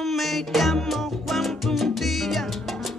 yo me llamo Juan Puntilla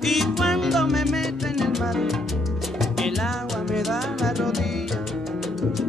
y cuando me meto en el mar, el agua me da la rodilla.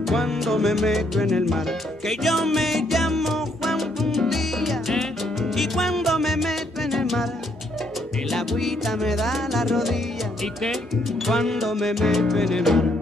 Cuando me meto en el mar, que yo me llamo Juan Puntilla y cuando me meto en el mar, el agüita me da la rodilla. ¿Y qué? Cuando me meto en el mar.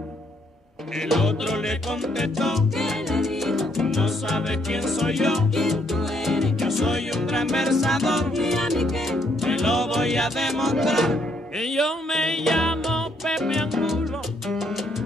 El otro le contestó, ¿Qué le dijo? no sabes quién soy yo. ¿Quién tú eres? Soy un gran versador, ¿Y a mí qué? te lo voy a demostrar. Y yo me llamo Pepe Angulo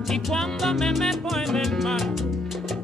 y cuando me meto en el mar,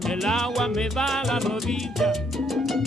el agua me da la rodilla.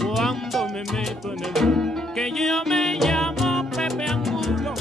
Cuando me meto en el mar, que yo me llamo Pepe Angulo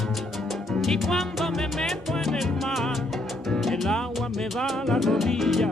y cuando me meto en el mar, el agua me da la rodilla.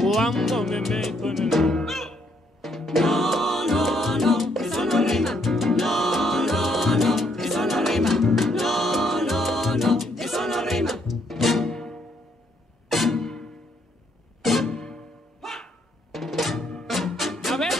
Cuando me meto en el mar. Ver,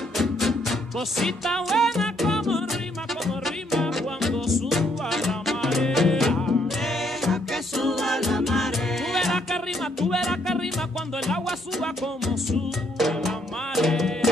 cosita buena como rima, como rima cuando suba la marea. Deja que suba la Tú marea. verás que rima, tú verás que rima cuando el agua suba como sube la marea.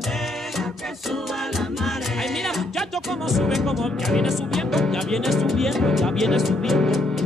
Deja que suba la marea. Ay, mira muchacho cómo sube, como ya viene subiendo, ya viene subiendo, ya viene subiendo.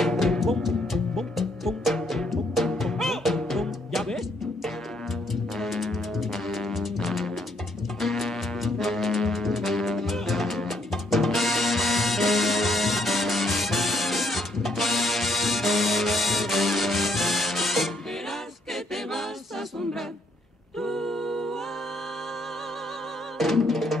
te vas